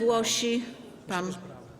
zgłosi pan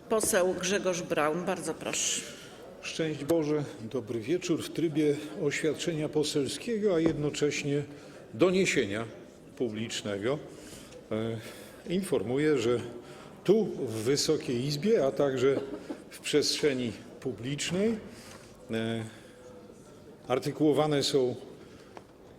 poseł Grzegorz Braun. Bardzo proszę. Szczęść Boże, dobry wieczór. W trybie oświadczenia poselskiego, a jednocześnie doniesienia publicznego e, informuję, że tu w Wysokiej Izbie, a także w przestrzeni publicznej e, artykułowane są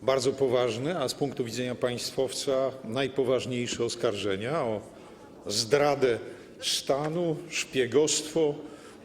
bardzo poważne, a z punktu widzenia państwowca najpoważniejsze oskarżenia o zdradę stanu, szpiegostwo,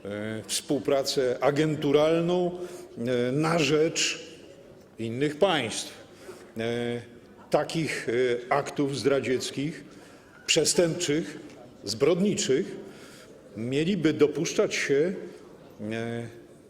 e, współpracę agenturalną e, na rzecz innych państw. E, Takich aktów zdradzieckich, przestępczych, zbrodniczych mieliby dopuszczać się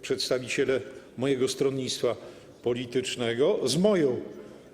przedstawiciele mojego stronnictwa politycznego z moją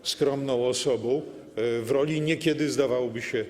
skromną osobą w roli niekiedy zdawałoby się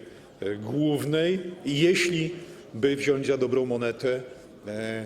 głównej, jeśli by wziąć za dobrą monetę e,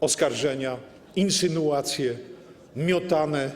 oskarżenia, insynuacje miotane e,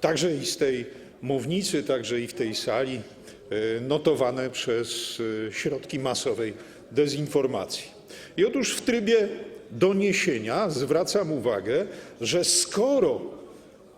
także i z tej mównicy, także i w tej sali, e, notowane przez środki masowej dezinformacji. I otóż w trybie doniesienia zwracam uwagę, że skoro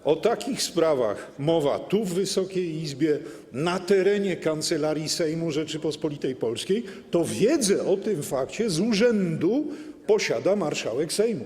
o takich sprawach mowa tu w Wysokiej Izbie, na terenie Kancelarii Sejmu Rzeczypospolitej Polskiej, to wiedzę o tym fakcie z urzędu posiada marszałek Sejmu.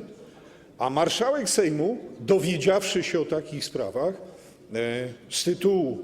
A marszałek Sejmu, dowiedziawszy się o takich sprawach e, z tytułu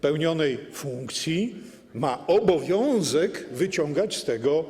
pełnionej funkcji, ma obowiązek wyciągać z tego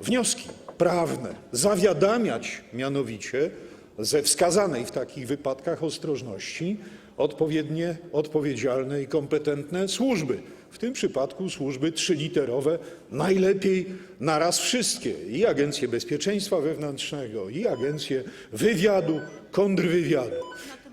wnioski prawne, zawiadamiać mianowicie ze wskazanej w takich wypadkach ostrożności odpowiednie, odpowiedzialne i kompetentne służby. W tym przypadku służby trzyliterowe, najlepiej naraz wszystkie i Agencję Bezpieczeństwa Wewnętrznego, i Agencję Wywiadu, Kontrwywiadu.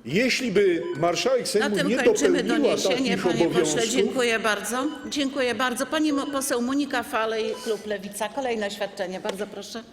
Jeśli by marszałek Na Sejmu tym nie kończymy dopełniła doniesienie, takich panie pośle. obowiązków, Dziękuję bardzo. Dziękuję bardzo. Pani mo- poseł Monika Falej, klub Lewica. Kolejne oświadczenie. Bardzo proszę.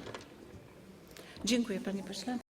Dziękuję, panie pośle.